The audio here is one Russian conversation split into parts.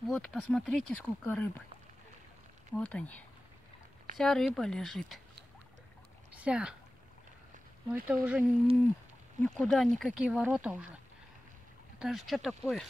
Вот, посмотрите, сколько рыбы. Вот они. Вся рыба лежит. Вся. Но это уже никуда, никакие ворота уже. Это же что такое?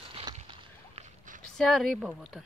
Вся рыба вот она.